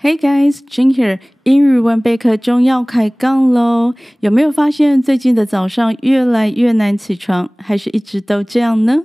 Hey guys, Jin here。英语文备课中要开杠喽！有没有发现最近的早上越来越难起床，还是一直都这样呢？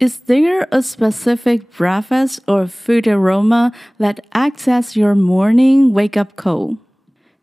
Is there a specific breakfast or food aroma that acts as your morning wake-up call？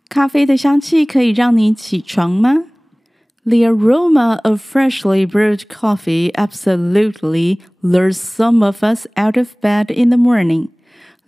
咖啡的香气可以让你起床吗？The aroma of freshly brewed coffee absolutely lures some of us out of bed in the morning.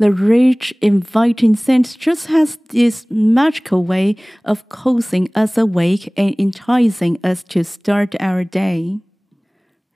The rich, inviting scent just has this magical way of causing us awake and enticing us to start our day.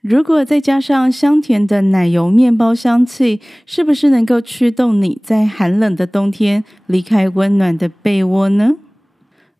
如果再加上香甜的奶油面包香气，是不是能够驱动你在寒冷的冬天离开温暖的被窝呢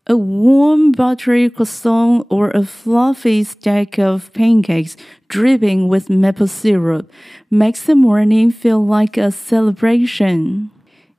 ？a warm buttery croissant or a fluffy stack of pancakes dripping with maple syrup makes the morning feel like a celebration.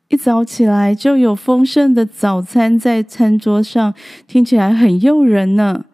一早起来就有丰盛的早餐在餐桌上，听起来很诱人呢。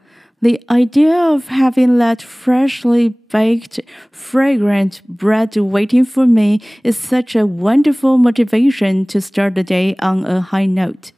The idea of having that freshly baked, fragrant bread waiting for me is such a wonderful motivation to start the day on a high note.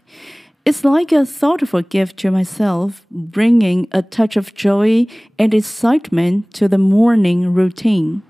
It's like a thoughtful gift to myself, bringing a touch of joy and excitement to the morning routine.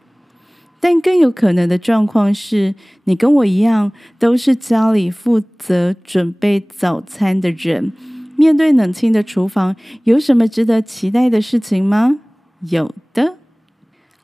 但更有可能的状况是，你跟我一样，都是家里负责准备早餐的人。面对冷清的厨房，有什么值得期待的事情吗？有的。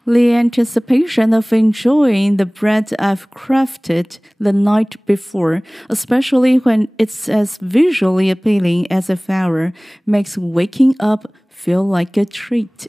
the anticipation of enjoying the bread I've crafted the night before, especially when it's as visually appealing as a flower, makes waking up feel like a treat.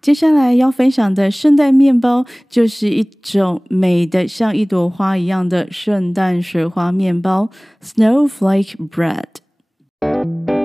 接下来要分享的圣诞面包，就是一种美的像一朵花一样的圣诞雪花面包 （snowflake bread）。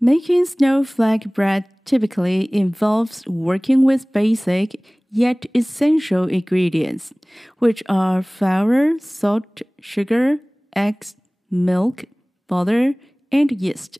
Making snowflake bread typically involves working with basic yet essential ingredients, which are flour, salt, sugar, eggs, milk, butter, and yeast.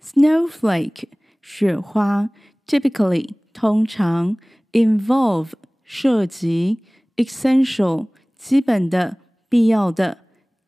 Snowflake 雪花 typically 通常 involve 涉及 essential 基本的必要的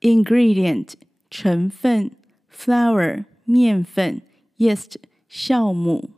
ingredient 成分 flour 面粉 yeast 酵母。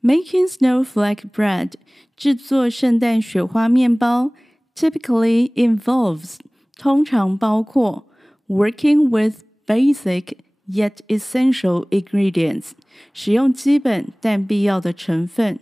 Making snowflake bread 制作圣诞雪花面包 typically involves 通常包括 working with basic yet essential ingredients 使用基本但必要的成分，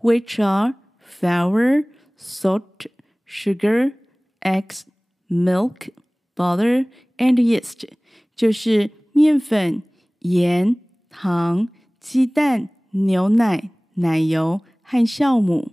which are flour, salt, sugar, eggs, milk, butter, and yeast，就是面粉。 盐、糖、鸡蛋、牛奶、奶油和酵母。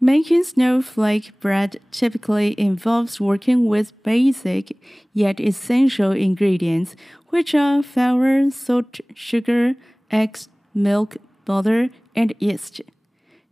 Making snowflake bread typically involves working with basic yet essential ingredients, which are flour, salt, sugar, eggs, milk, butter, and yeast.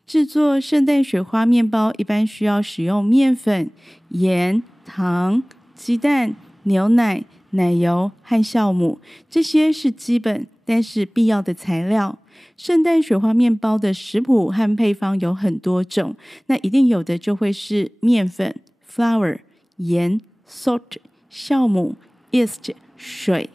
制作圣诞雪花面包一般需要使用面粉、盐、糖、鸡蛋、牛奶。 奶油和酵母，这些是基本但是必要的材料。圣诞雪花面包的食谱和配方有很多种，那一定有的就会是面粉 （flour）、盐 （salt）、酵母 （yeast）、水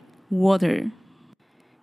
（water）。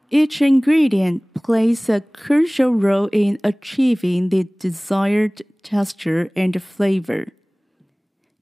Each ingredient plays a crucial role in achieving the desired texture and flavor.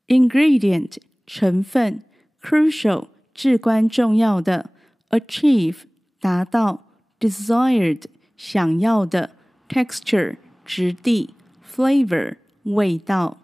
Ingredient 成分 crucial 至关重要的，achieve 达到，desired 想要的，texture 质地，flavor 味道。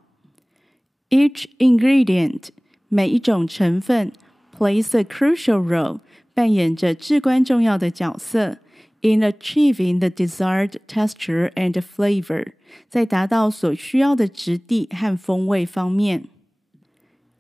Each ingredient 每一种成分 plays a crucial role 扮演着至关重要的角色 in achieving the desired texture and flavor 在达到所需要的质地和风味方面。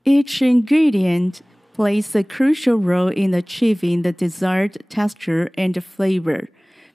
Each ingredient plays a crucial role in achieving the desired texture and flavor.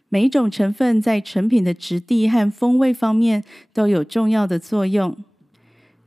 每种成分在成品的质地和风味方面都有重要的作用。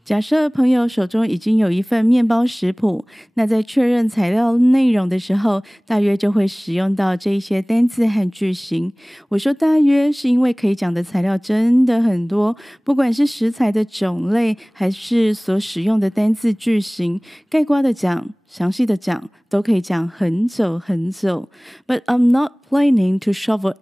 假设朋友手中已经有一份面包食谱，那在确认材料内容的时候，大约就会使用到这一些单字和句型。我说大约是因为可以讲的材料真的很多，不管是食材的种类，还是所使用的单字句型，概括的讲，详细的讲，都可以讲很久很久。But I'm not planning to shovel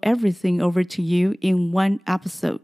everything over to you in one episode.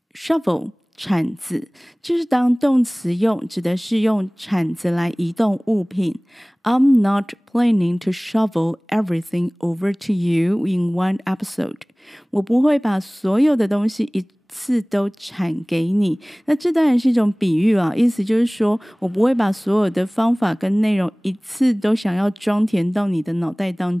Shovel. 铲子，就是当动词用，指的是用铲子来移动物品。I'm not planning to shovel everything over to you in one episode。我不会把所有的东西一次都铲给你。那这当然是一种比喻啊，意思就是说我不会把所有的方法跟内容一次都想要装填到你的脑袋当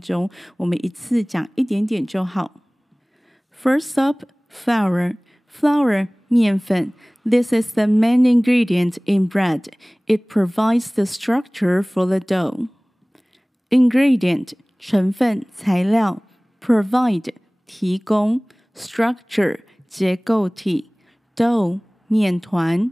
中。我们一次讲一点点就好。First up, flour. Flour 面粉. This is the main ingredient in bread. It provides the structure for the dough. Ingredient 成分材料 provide 提供 structure 结构体 dough 面团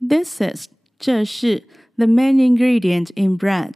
This is 这是 the main ingredient in bread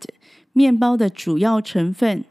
面包的主要成分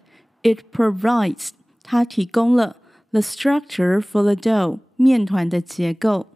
It provides 它提供了 the structure for the dough 面团的结构。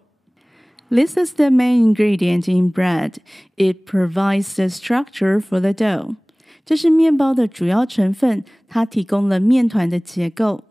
This is the main ingredient in bread. It provides the structure for the dough. 这是面包的主要成分，它提供了面团的结构。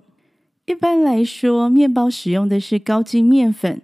一般来说，面包使用的是高筋面粉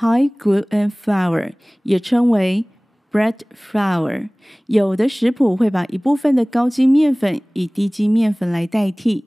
（high gluten flour），也称为 bread flour。有的食谱会把一部分的高筋面粉以低筋面粉来代替。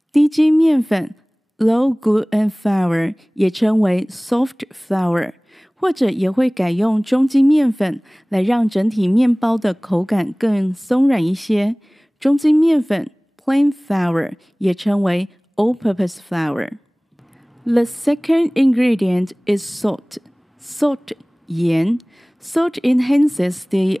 低筋面粉 low gluten flour 也称为 soft flour，或者也会改用中筋面粉来让整体面包的口感更松软一些。中筋面粉 plain flour 也称为 all-purpose flour。The second ingredient is salt. Salt 盐。Salt enhances the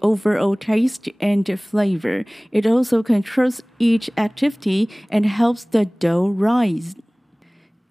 overall taste and flavor. It also controls each activity and helps the dough rise.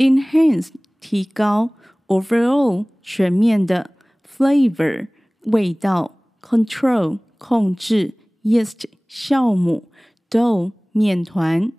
enhance 提高，overall 全面的，flavor 味道，control 控制，yeast 酵母，dough 面团，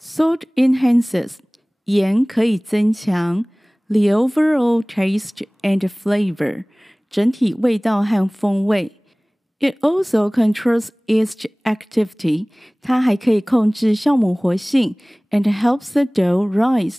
salt enhances 盐可以增强 the overall taste and flavor 整体味道和风味。It also controls yeast activity，它还可以控制酵母活性，and helps the dough rise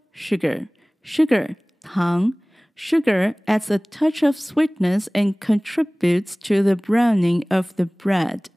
sugar. Sugar, 糖. Sugar adds a touch of sweetness and contributes to the browning of the bread.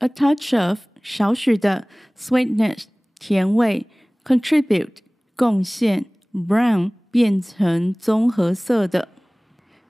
A touch of 少许的 sweetness 甜味 contribute 贡献 brown 变成棕褐色的。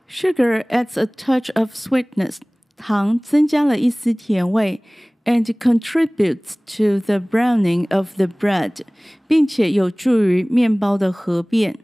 Sugar adds a touch of sweetness 糖增加了一丝甜味 and contributes to the browning of the bread，并且有助于面包的合变。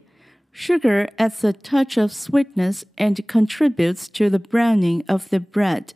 Sugar adds a touch of sweetness and contributes to the browning of the bread。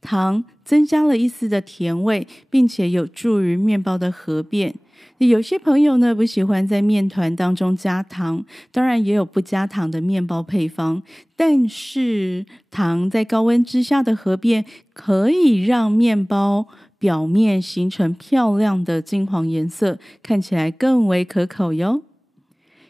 糖增加了一丝的甜味，并且有助于面包的合变。有些朋友呢不喜欢在面团当中加糖，当然也有不加糖的面包配方。但是糖在高温之下的合变，可以让面包表面形成漂亮的金黄颜色，看起来更为可口哟。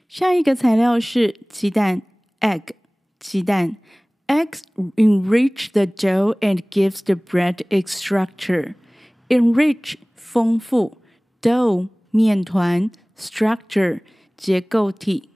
下一个材料是鸡蛋 （egg），鸡蛋。Eggs enrich the dough and gives the bread its structure. Enrich 丰富，dough 面团 structure 结构体。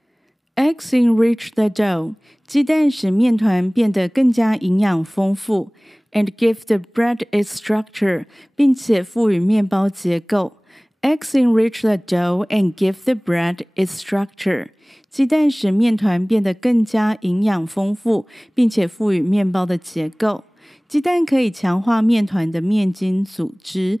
Eggs enrich the dough，鸡蛋使面团变得更加营养丰富，and give the bread its structure，并且赋予面包结构。 Eggs enrich the dough and give the bread its structure. 鸡蛋使面团变得更加营养丰富，并且赋予面包的结构。鸡蛋可以强化面团的面筋组织，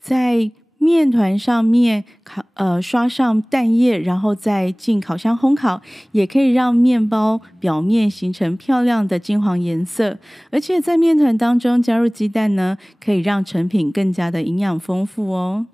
在面团上面烤呃刷上蛋液，然后再进烤箱烘烤，也可以让面包表面形成漂亮的金黄颜色。而且在面团当中加入鸡蛋呢，可以让成品更加的营养丰富哦。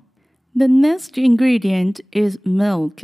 The next ingredient is milk.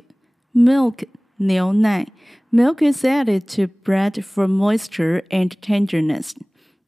Milk 牛奶. Milk is added to bread for moisture and tenderness.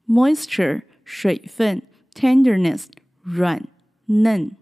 Moisture 水分，tenderness 软嫩。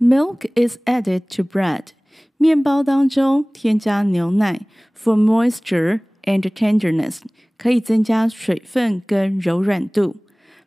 Milk is added to bread. 面包当中添加牛奶，for moisture and tenderness 可以增加水分跟柔软度。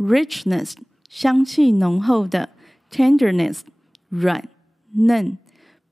richness 香气浓厚的，tenderness 软嫩。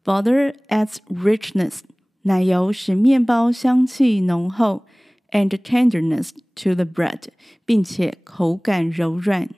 Butter adds richness，奶油使面包香气浓厚，and tenderness to the bread，并且口感柔软。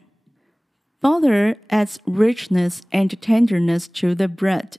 Butter adds richness and tenderness to the bread，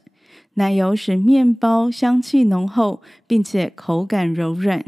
奶油使面包香气浓厚，并且口感柔软。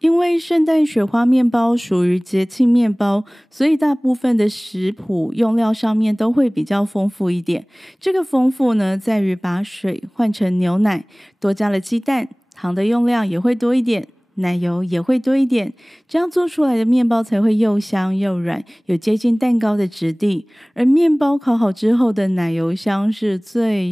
因为圣诞雪花面包属于节庆面包，所以大部分的食谱用料上面都会比较丰富一点。这个丰富呢，在于把水换成牛奶，多加了鸡蛋，糖的用量也会多一点。奶油也会多一点，这样做出来的面包才会又香又软，有接近蛋糕的质地。而面包烤好之后的奶油香是最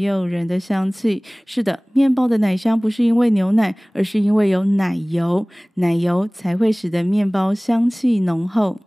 诱人的香气。是的，面包的奶香不是因为牛奶，而是因为有奶油，奶油才会使得面包香气浓厚。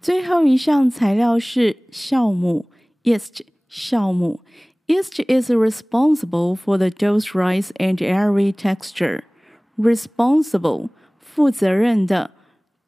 最后一项材料是酵母 （yeast）。酵母 （yeast） is responsible for the dough's rise and airy texture。responsible 负责任的，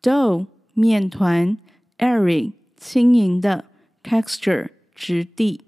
dough 面团，airy 轻盈的，texture 质地。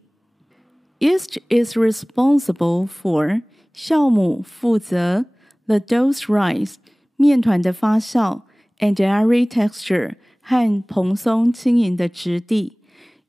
Yeast is responsible for 酵母负责 the dough's rise 面团的发酵，and airy texture 和蓬松轻盈的质地。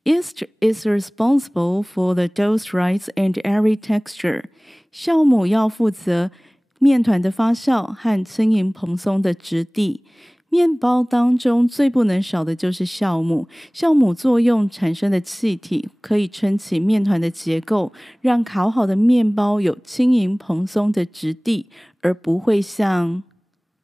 Yeast is responsible for the dough's rise and airy texture。酵母要负责 面团的发酵和轻盈蓬松的质地，面包当中最不能少的就是酵母。酵母作用产生的气体可以撑起面团的结构，让烤好的面包有轻盈蓬松的质地，而不会像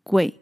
贵。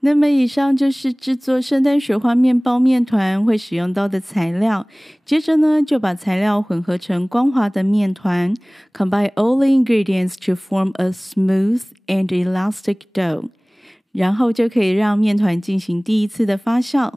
那么，以上就是制作圣诞雪花面包面团会使用到的材料。接着呢，就把材料混合成光滑的面团。Combine all the ingredients to form a smooth and elastic dough。然后就可以让面团进行第一次的发酵。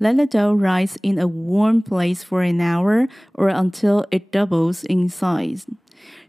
Let the dough rise in a warm place for an hour or until it doubles in size。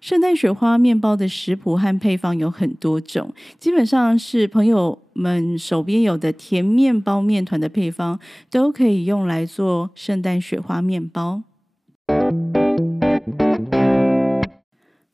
圣诞雪花面包的食谱和配方有很多种，基本上是朋友们手边有的甜面包面团的配方，都可以用来做圣诞雪花面包。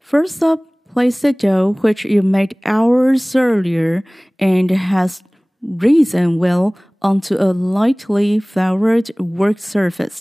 First up, place the dough which you made hours earlier and has risen well onto a lightly floured work surface.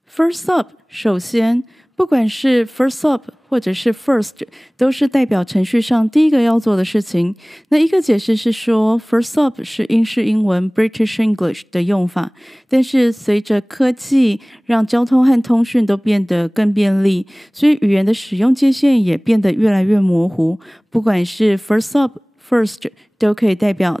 First up，首先。不管是 first up 或者是 first，都是代表程序上第一个要做的事情。那一个解释是说，first up 是英式英文 British English 的用法，但是随着科技让交通和通讯都变得更便利，所以语言的使用界限也变得越来越模糊。不管是 first up first，都可以代表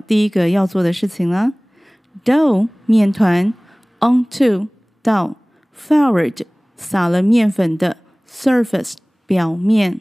第一个要做的事情啦。Dough 面团，onto 到 floured。撒了面粉的 surface 表面。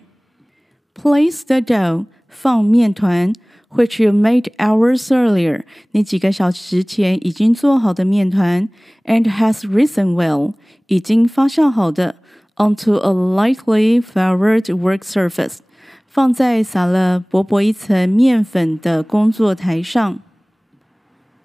Place the dough 放面团，which you made hours earlier 你几个小时前已经做好的面团，and has risen well 已经发酵好的 onto a lightly floured work surface，放在撒了薄薄一层面粉的工作台上。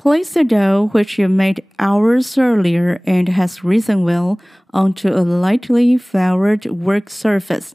Place the dough which you made hours earlier and has risen well onto a lightly floured work surface.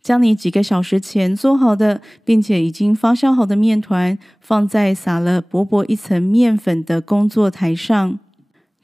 将你几个小时前做好的，并且已经发酵好的面团放在撒了薄薄一层面粉的工作台上。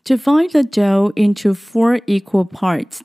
Divide the dough into four equal parts.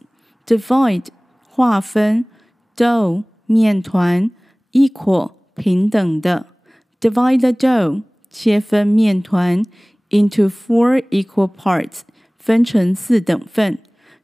Divide 划分，dough 面团，equal 平等的。Divide the dough 切分面团 into four equal parts，分成四等份。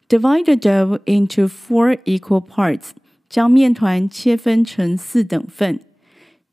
Divide the dough into four equal parts，将面团切分成四等份。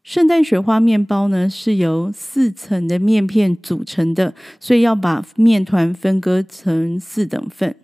圣诞雪花面包呢是由四层的面片组成的，所以要把面团分割成四等份。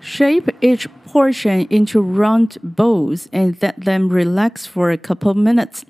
Shape each portion into round balls and let them relax for a couple minutes.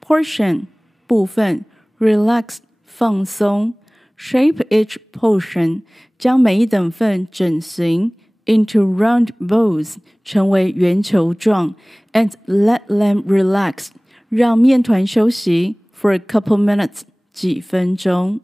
Portion 部分 relax 放松，shape each portion 将每一等份整形 into round balls 成为圆球状，and let them relax 让面团休息 for a couple minutes 几分钟。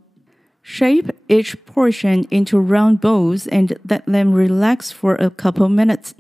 Shape each portion into round balls and let them relax for a couple minutes.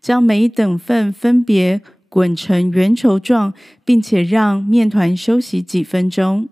将每一等份分别滚成圆球状，并且让面团休息几分钟。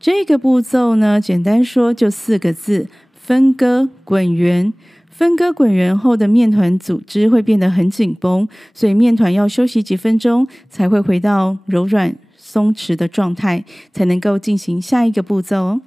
这个步骤呢，简单说就四个字：分割滚圆。分割滚圆后的面团组织会变得很紧绷，所以面团要休息几分钟才会回到柔软松弛的状态，才能够进行下一个步骤哦。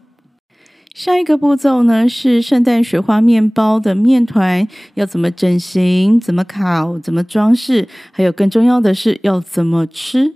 下一个步骤呢是圣诞雪花面包的面团要怎么整形、怎么烤、怎么装饰，还有更重要的是要怎么吃。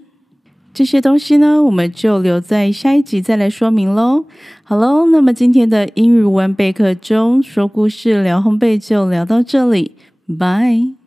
这些东西呢，我们就留在下一集再来说明喽。好喽，那么今天的英语文备课中说故事聊烘焙就聊到这里，拜。